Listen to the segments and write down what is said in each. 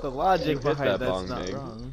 the logic You hit behind that that's bong, not Meg. wrong.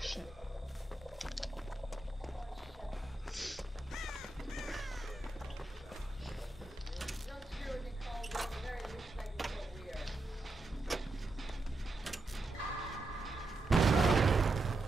Shit.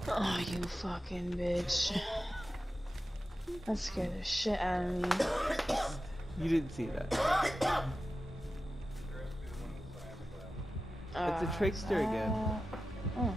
Oh, you fucking bitch. That scared the shit out of me. You didn't see that. It's a Uh, trickster again. Oh.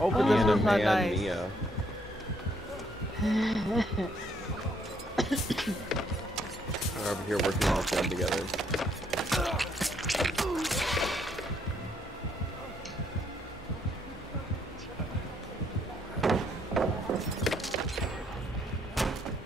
Oh, but this one's not Man nice. Mia. We're over here working all a job together.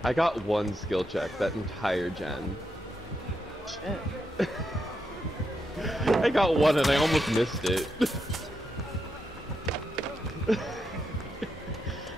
I got one skill check that entire gen. Shit. I got one and I almost missed it. that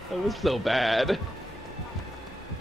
was so bad.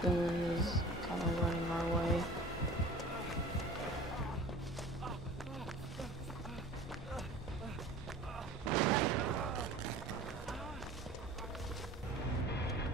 Is kind of running our way.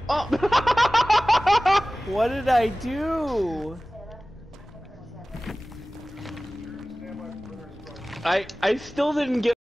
Oh! What did I do? I I still didn't get